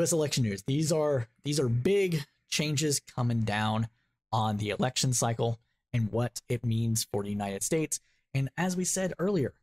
US election news. These are these are big changes coming down on the election cycle and what it means for the United States. And as we said earlier,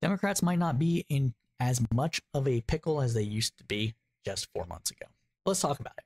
Democrats might not be in as much of a pickle as they used to be just four months ago. Let's talk about it.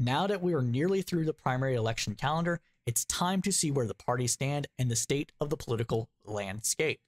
Now that we are nearly through the primary election calendar, it's time to see where the parties stand and the state of the political landscape.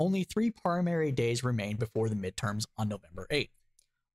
Only three primary days remain before the midterms on November 8th.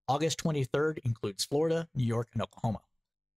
August 23rd includes Florida, New York, and Oklahoma.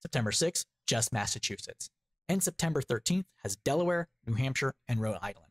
September 6th, just Massachusetts. And September 13th has Delaware, New Hampshire, and Rhode Island.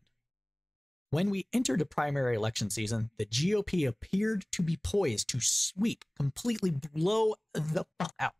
When we entered the primary election season, the GOP appeared to be poised to sweep, completely blow the fuck out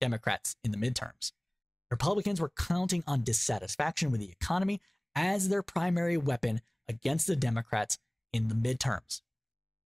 Democrats in the midterms. Republicans were counting on dissatisfaction with the economy as their primary weapon against the Democrats in the midterms.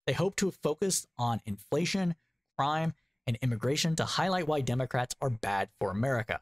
They hoped to focus on inflation, crime, and immigration to highlight why Democrats are bad for America.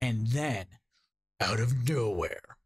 And then, out of nowhere,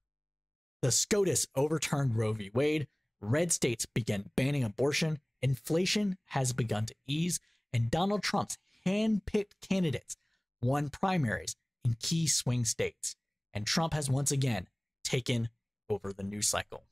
the SCOTUS overturned Roe v. Wade, red states began banning abortion, inflation has begun to ease, and Donald Trump's hand-picked candidates won primaries in key swing states, and Trump has once again taken over the news cycle.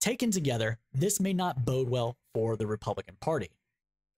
Taken together, this may not bode well for the Republican Party,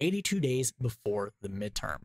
82 days before the midterm.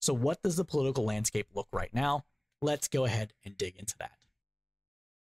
So, what does the political landscape look right now? Let's go ahead and dig into that.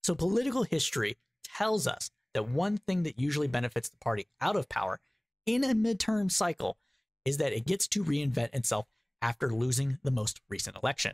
So, political history tells us that one thing that usually benefits the party out of power in a midterm cycle is that it gets to reinvent itself after losing the most recent election.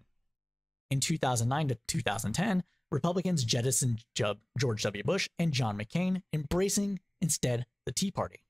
In 2009 to 2010, Republicans jettisoned George W. Bush and John McCain, embracing instead the Tea Party.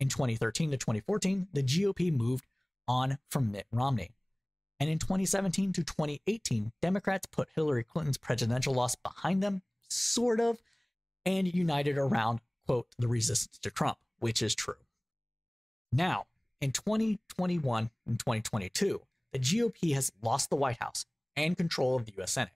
In 2013 to 2014, the GOP moved on from Mitt Romney. And in 2017 to 2018, Democrats put Hillary Clinton's presidential loss behind them, sort of, and united around, quote, the resistance to Trump, which is true. Now, in 2021 and 2022, the GOP has lost the White House and control of the US Senate.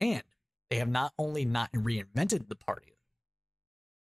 And they have not only not reinvented the party,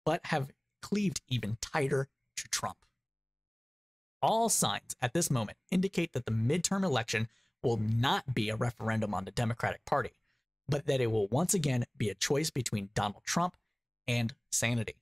but have cleaved even tighter to Trump. All signs at this moment indicate that the midterm election will not be a referendum on the Democratic Party, but that it will once again be a choice between Donald Trump and sanity.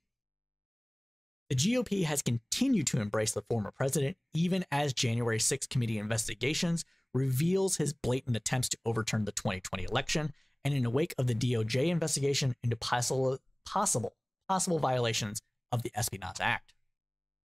The GOP has continued to embrace the former president, even as January 6 committee investigations reveals his blatant attempts to overturn the 2020 election, and in the wake of the DOJ investigation into possible, possible, possible violations of the Espionage Act.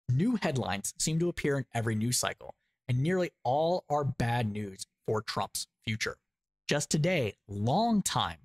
New headlines seem to appear in every news cycle, and nearly all are bad news for Trump's future. Just today, longtime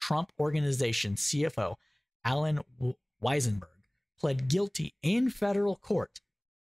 Trump Organization CFO Allen Weisselberg pled guilty in federal court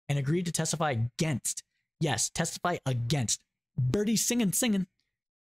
and agreed to testify against, yes, testify against Birdie singing, singing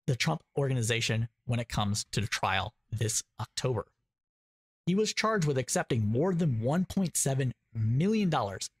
the Trump organization when it comes to the trial this October. He was charged with accepting more than $1.7 million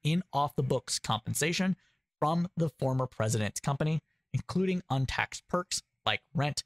in off the books compensation from the former president's company, including untaxed perks like rent,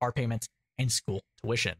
car payments, and school tuition.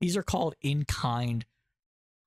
These are called in kind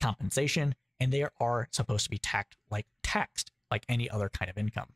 compensation and they are supposed to be taxed like taxed like any other kind of income.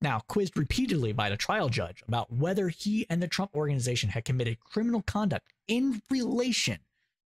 Now, quizzed repeatedly by the trial judge about whether he and the Trump organization had committed criminal conduct in relation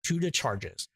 to the charges,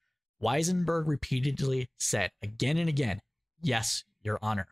Weisselberg repeatedly said again and again, Yes, Your Honor.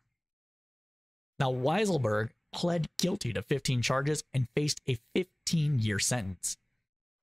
Now, Weisselberg pled guilty to 15 charges and faced a 15 year sentence.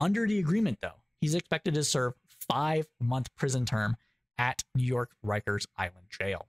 Under the agreement, though, he's expected to serve five month prison term at New York Rikers Island Jail.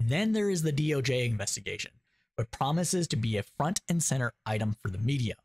Then there is the DOJ investigation, but promises to be a front and center item for the media.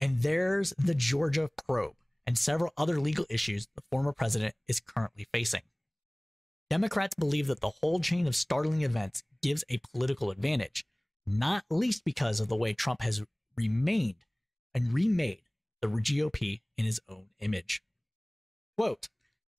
And there's the Georgia probe and several other legal issues the former president is currently facing. Democrats believe that the whole chain of startling events gives a political advantage, not least because of the way Trump has remained and remade the GOP in his own image. Quote,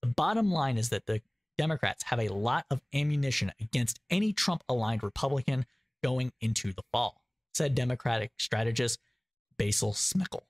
the bottom line is that the Democrats have a lot of ammunition against any Trump aligned Republican going into the fall, said Democratic strategist Basil Smikle.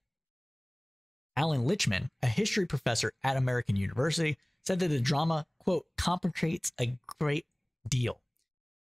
Allan Lichtman, a history professor at American University, said that the drama, quote, complicates a great deal.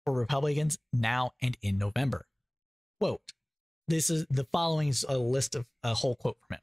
for Republicans now and in November. Quote, this is the following is a list of a whole quote from him.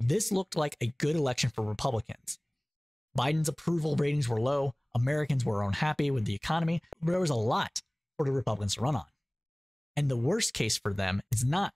This looked like a good election for Republicans. Biden's approval ratings were low. Americans were unhappy with the economy. There was a lot for the Republicans to run on. And the worst case for them is not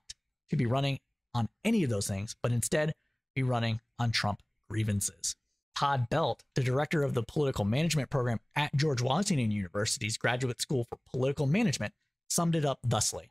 to be running on any of those things, but instead be running on Trump grievances. Todd Belt, the director of the political management program at George Washington University's Graduate School for Political Management, summed it up thusly.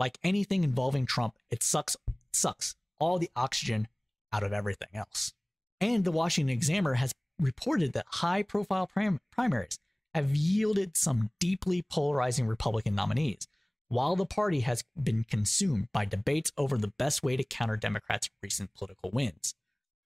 Like anything involving Trump, it sucks sucks all the oxygen out of everything else. And the Washington Examiner has reported that high profile prim- primaries have yielded some deeply polarizing Republican nominees, while the party has been consumed by debates over the best way to counter Democrats' recent political wins.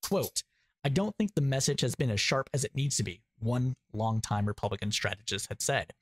Quote, I don't think the message has been as sharp as it needs to be, one longtime Republican strategist had said.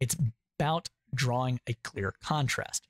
It's about drawing a clear contrast.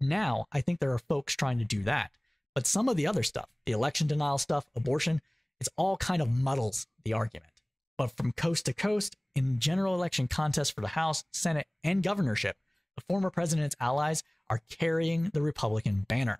Now, I think there are folks trying to do that. But some of the other stuff, the election denial stuff, abortion, it's all kind of muddles the argument. But from coast to coast, in general election contests for the House, Senate, and governorship, the former president's allies are carrying the Republican banner.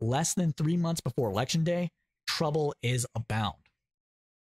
Less than three months before Election Day, trouble is abound.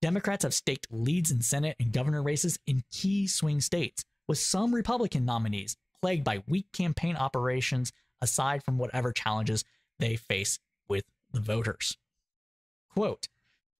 Democrats have staked leads in Senate and governor races in key swing states, with some Republican nominees plagued by weak campaign operations aside from whatever challenges they face with the voters. Quote,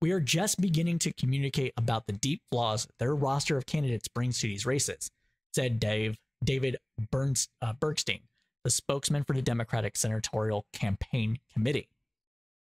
we are just beginning to communicate about the deep flaws their roster of candidates brings to these races, said Dave David Burns, uh, Bergstein, the spokesman for the Democratic Senatorial Campaign Committee.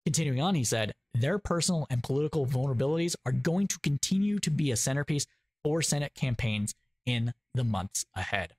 Continuing on, he said, their personal and political vulnerabilities are going to continue to be a centerpiece for Senate campaigns in the months ahead.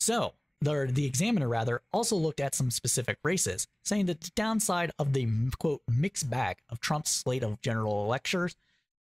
So, the, the examiner rather also looked at some specific races, saying that the downside of the quote mixed bag of Trump's slate of general electors,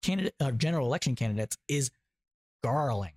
candidate, uh, general election candidates is garling.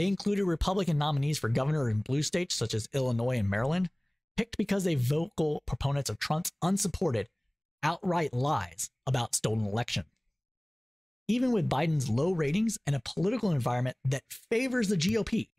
They included Republican nominees for governor in blue states such as Illinois and Maryland, picked because they vocal proponents of Trump's unsupported, outright lies about stolen election. Even with Biden's low ratings and a political environment that favors the GOP,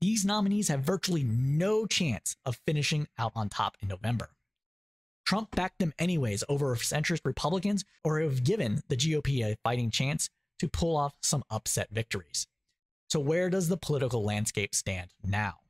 these nominees have virtually no chance of finishing out on top in November. Trump backed them anyways over centrist Republicans or have given the GOP a fighting chance to pull off some upset victories. So, where does the political landscape stand now?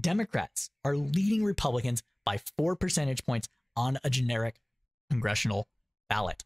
Democrats are leading Republicans by four percentage points on a generic congressional ballot.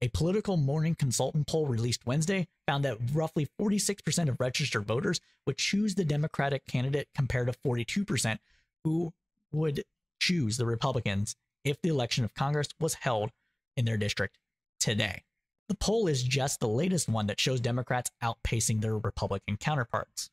A political morning consultant poll released Wednesday found that roughly 46% of registered voters would choose the Democratic candidate compared to 42% who would choose the Republicans if the election of Congress was held in their district today. The poll is just the latest one that shows Democrats outpacing their Republican counterparts.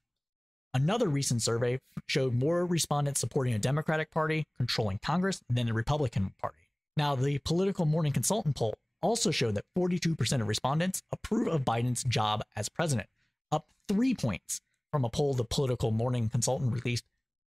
Another recent survey showed more respondents supporting a Democratic Party controlling Congress than the Republican Party. Now, the political morning consultant poll also showed that 42% of respondents approve of Biden's job as president, up three points from a poll the political morning consultant released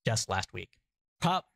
just last week.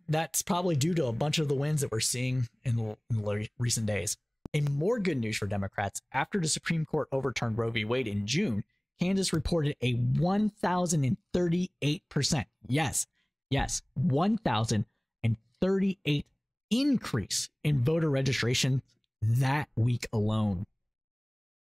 That's probably due to a bunch of the wins that we're seeing in, in recent days. In more good news for Democrats, after the Supreme Court overturned Roe v. Wade in June, Kansas reported a 1,038%, yes, yes, 1,038 increase in voter registration that week alone.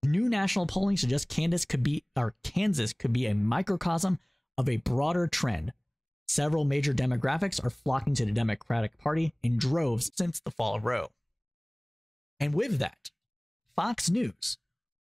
New national polling suggests Kansas could be or Kansas could be a microcosm of a broader trend. Several major demographics are flocking to the Democratic Party in droves since the fall of Roe. And with that, Fox News,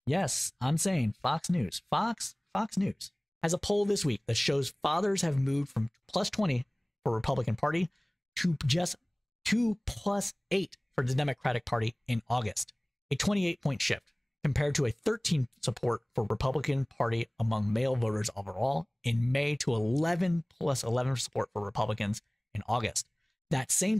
yes, I'm saying Fox News, Fox, Fox News has a poll this week that shows fathers have moved from plus 20 for Republican Party to just 2 plus 8 for the Democratic Party in August, a 28 point shift compared to a 13 support for Republican Party among male voters overall in May to 11 plus 11 support for Republicans in August. That same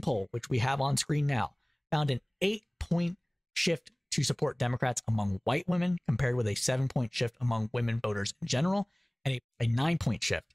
poll, which we have on screen now, found an 8 point shift to support Democrats among white women compared with a 7 point shift among women voters in general and a, a 9 point shift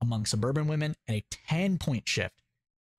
among suburban women and a 10 point shift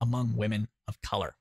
among women of color.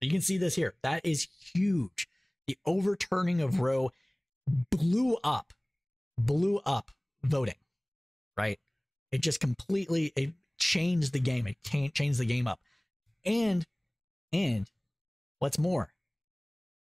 You can see this here. That is huge. The overturning of Roe blew up, blew up voting, right? It just completely it changed the game. It can't change the game up. And and what's more,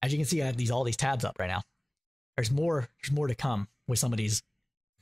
as you can see, I have these all these tabs up right now. There's more. There's more to come with some of these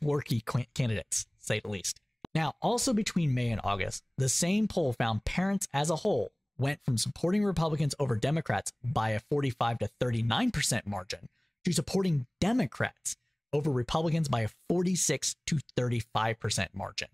worky candidates, say the least. Now, also between May and August, the same poll found parents as a whole went from supporting Republicans over Democrats by a 45 to 39% margin to supporting Democrats over Republicans by a 46 to 35% margin.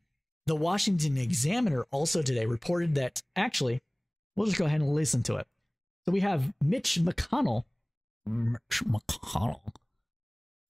The Washington Examiner also today reported that actually, we'll just go ahead and listen to it. So we have Mitch McConnell, Mitch McConnell,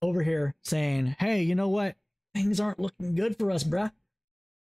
over here saying, hey, you know what? Things aren't looking good for us, bruh.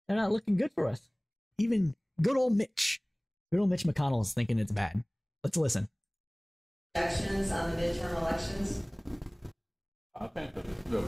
They're not looking good for us. Even good old Mitch, good old Mitch McConnell is thinking it's bad. Let's listen. Elections on the midterm elections? I think that the,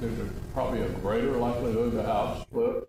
there's a, probably a greater likelihood the House split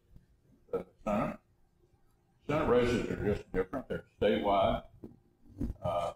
than the Senate. Senate races are just different. They're statewide. Uh,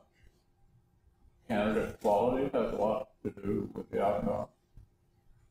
candidate quality has a lot to do with the outcome.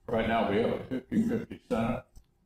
Right now, we have a 50-50 Senate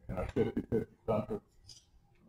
and a 50-50 country.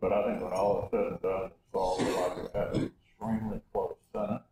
But I think when all is said and done, it's all likely to have an extremely close Senate.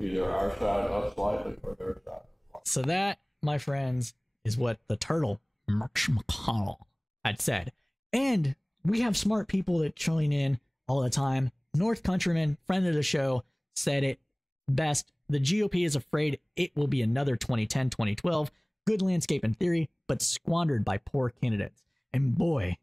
Either our side up slightly or their side so that, my friends, is what the turtle, Mitch McConnell, had said. And we have smart people that join in all the time. North Countryman, friend of the show, said it best. The GOP is afraid it will be another 2010 2012. Good landscape in theory, but squandered by poor candidates. And boy,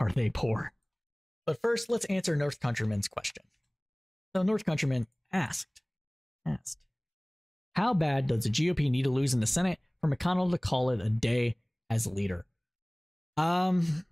are they poor. But first, let's answer North Countryman's question. So, North Countryman asked, asked, how bad does the GOP need to lose in the Senate for McConnell to call it a day as leader? Um,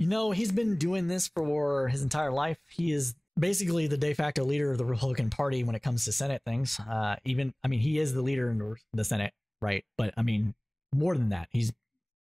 you know, he's been doing this for his entire life. He is basically the de facto leader of the Republican Party when it comes to Senate things. Uh, even, I mean, he is the leader in the Senate, right? But I mean, more than that, he's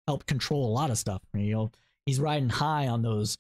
helped control a lot of stuff. You know, he's riding high on those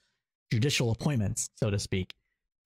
judicial appointments, so to speak.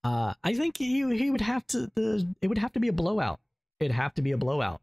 Uh, I think he he would have to the it would have to be a blowout it'd have to be a blowout.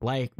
Like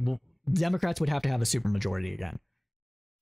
Democrats would have to have a supermajority again.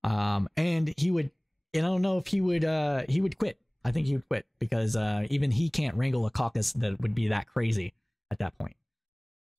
Um, and he would, and I don't know if he would, uh, he would quit. I think he would quit because uh, even he can't wrangle a caucus that would be that crazy at that point.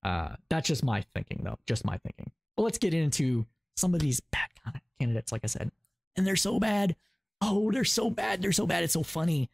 Uh, that's just my thinking, though. Just my thinking. But let's get into some of these bad candidates, like I said. And they're so bad. Oh, they're so bad. They're so bad. It's so funny.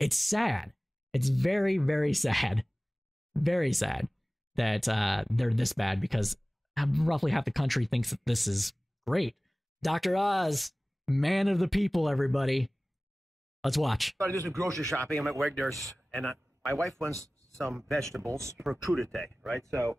It's sad. It's very, very sad. Very sad that uh, they're this bad because roughly half the country thinks that this is great. Dr. Oz, man of the people, everybody. Let's watch. I do some grocery shopping. I'm at Wegner's, and uh, my wife wants some vegetables for crudite, right? So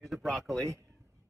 here's the broccoli.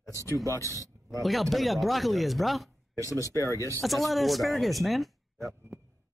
That's two bucks. Well, Look how big that broccoli is, bro. There's some asparagus. That's, That's a lot of asparagus, man. Yep.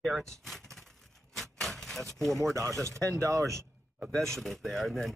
Carrots. That's four more dollars. That's ten dollars of vegetables there, and then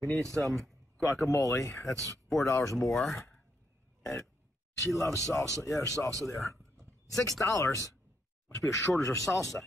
we need some guacamole. That's four dollars more. And she loves salsa. Yeah, salsa there. Six dollars. Must be a shortage of salsa.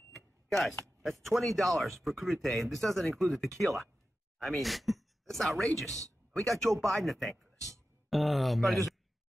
Guys, that's twenty dollars for crudite, and this doesn't include the tequila. I mean, that's outrageous. We got Joe Biden to thank for this. Oh man. Just...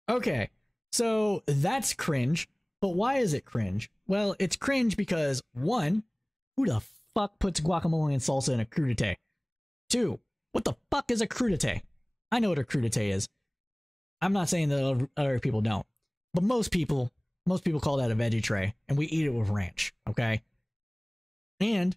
Okay, so that's cringe. But why is it cringe? Well, it's cringe because one, who the fuck puts guacamole and salsa in a crudite? Two, what the fuck is a crudite? I know what a crudite is. I'm not saying that other people don't, but most people, most people call that a veggie tray, and we eat it with ranch. Okay. And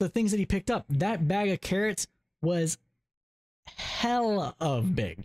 the things that he picked up, that bag of carrots was hell of big.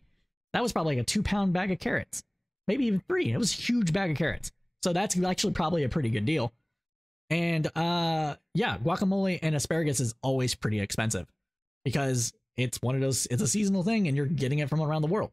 That was probably like a two pound bag of carrots, maybe even three. It was a huge bag of carrots. So that's actually probably a pretty good deal. And uh, yeah, guacamole and asparagus is always pretty expensive because it's one of those, it's a seasonal thing and you're getting it from around the world.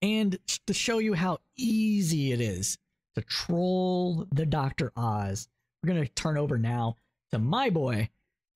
And to show you how easy it is to troll the Dr. Oz, we're going to turn over now to my boy,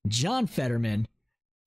John Fetterman,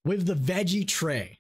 with the veggie tray.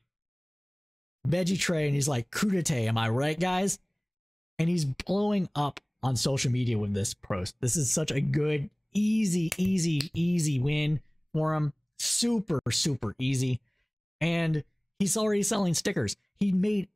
Veggie tray, and he's like, crudite, am I right, guys? And he's blowing up on social media with this post. This is such a good, easy, easy, easy win for him super, super easy. And he's already selling stickers. He made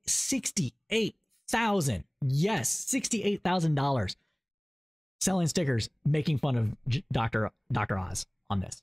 $68,000. Yes, $68,000 selling stickers, making fun of Dr. Dr. Oz on this,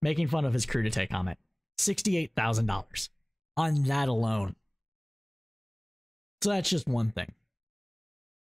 making fun of his crudité comment. $68,000 on that alone. So that's just one thing.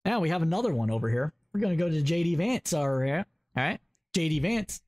Now we have another one over here. We're to go to JD Vance over here. All right. JD Vance,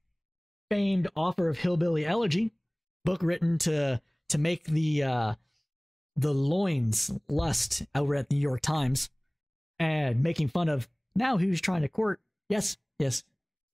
famed author of Hillbilly Elegy, book written to to make the uh the loins lust over at the New York Times and making fun of now who's trying to court. Yes, yes,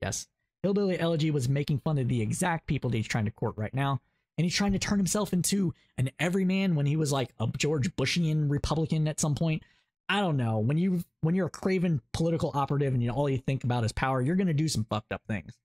yes. Hillbilly Elegy was making fun of the exact people that he's trying to court right now. And he's trying to turn himself into an everyman when he was like a George Bushian Republican at some point. I don't know. When you when you're a craven political operative and you know, all you think about is power, you're gonna do some fucked up things.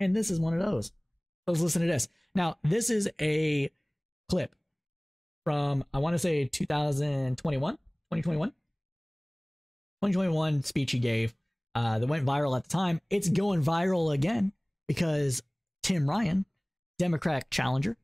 And this is one of those. Let's listen to this. Now, this is a clip from I want to say 2021, 2021, 2021 speech he gave uh, that went viral at the time. It's going viral again because Tim Ryan, Democratic challenger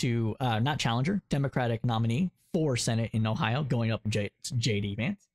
to uh, not challenger, Democratic nominee for Senate in Ohio, going up J- JD Vance,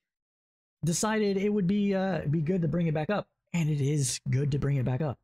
decided it would be uh, be good to bring it back up, and it is good to bring it back up.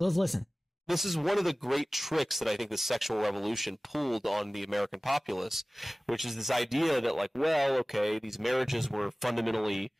Let's listen. This is one of the great tricks that I think the sexual revolution pulled on the American populace, which is this idea that like, well, okay, these marriages were fundamentally,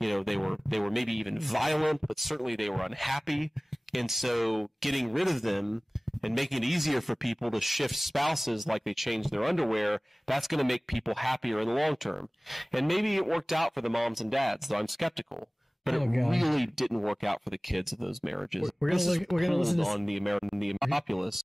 you know, they were they were maybe even violent, but certainly they were unhappy, and so getting rid of them and making it easier for people to shift spouses like they change their underwear, that's going to make people happier in the long term. And maybe it worked out for the moms and dads, though I'm skeptical. But Oh, it God. really didn't work out for the kids of those marriages. We're- we're gonna This is look- we're gonna listen on the American the mm-hmm. populace,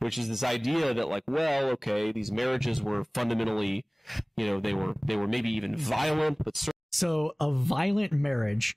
which is this idea that like, well, okay, these marriages were fundamentally, you know, they were they were maybe even violent, but certainly So a violent marriage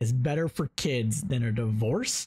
is better for kids than a divorce?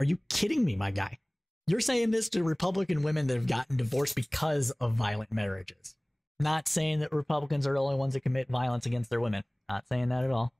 Are you kidding me, my guy? You're saying this to Republican women that have gotten divorced because of violent marriages. Not saying that Republicans are the only ones that commit violence against their women. Not saying that at all.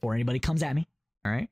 Before anybody comes at me. All right.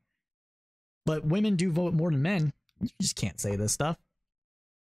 But women do vote more than men. You just can't say this stuff.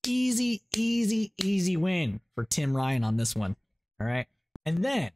Easy, easy, easy win for Tim Ryan on this one. All right. And then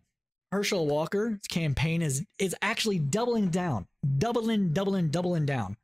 Herschel Walker's campaign is is actually doubling down, doubling, doubling, doubling down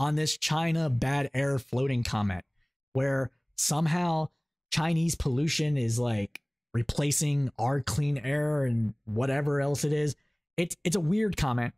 on this China bad air floating comment, where somehow Chinese pollution is like replacing our clean air and whatever else it is. It's it's a weird comment.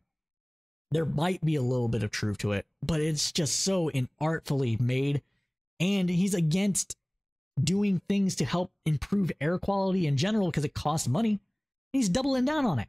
There might be a little bit of truth to it, but it's just so inartfully made. And he's against doing things to help improve air quality in general because it costs money. He's doubling down on it.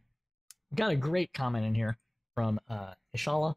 Got a great comment in here from uh Ishala.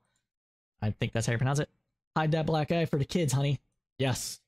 I think that's how you pronounce it. Hide that black eye for the kids, honey. Yes.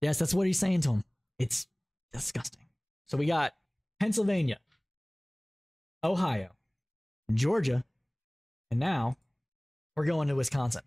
Yes, that's what he's saying to him. It's disgusting. So we got Pennsylvania, Ohio, Georgia, and now we're going to Wisconsin.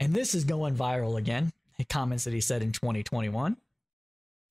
And this is going viral again. The comments that he said in 2021,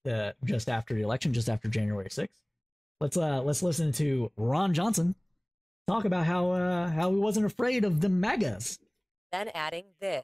uh, just after the election, just after January 6th. Let's uh let's listen to Ron Johnson talk about how uh how he wasn't afraid of the megas. Then adding this.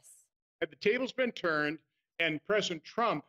had the tables been turned and President Trump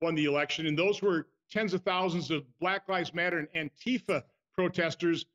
won the election, and those were tens of thousands of Black Lives Matter and Antifa protesters,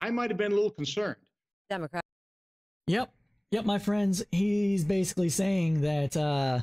I might have been a little concerned. Democrat. Yep. Yep, my friends, he's basically saying that uh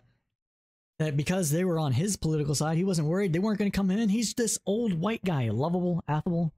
that because they were on his political side, he wasn't worried they weren't going to come in. He's this old white guy, lovable, affable,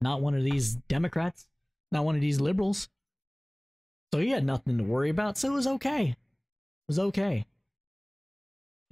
not one of these Democrats, not one of these liberals. So he had nothing to worry about, so it was okay. It was okay.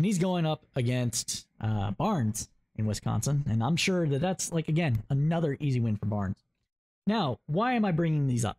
And he's going up against uh, Barnes in Wisconsin, and I'm sure that that's like again another easy win for Barnes. Now, why am I bringing these up?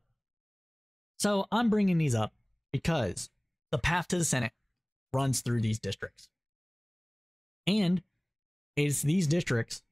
So I'm bringing these up because the path to the Senate runs through these districts. And it's these districts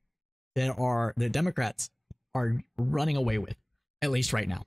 that are the Democrats are running away with, at least right now.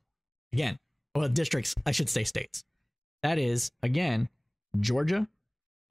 Again, well, districts, I should say states. That is, again, Georgia,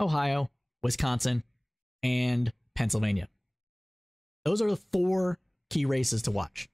Ohio, Wisconsin, and Pennsylvania. Those are the four key races to watch.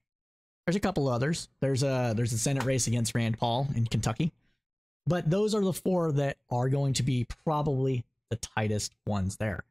There's a couple others. There's a there's a Senate race against Rand Paul in Kentucky. But those are the four that are going to be probably the tightest ones there.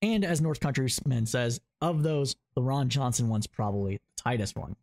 And as North Countryman says, of those, the Ron Johnson one's probably the tightest one.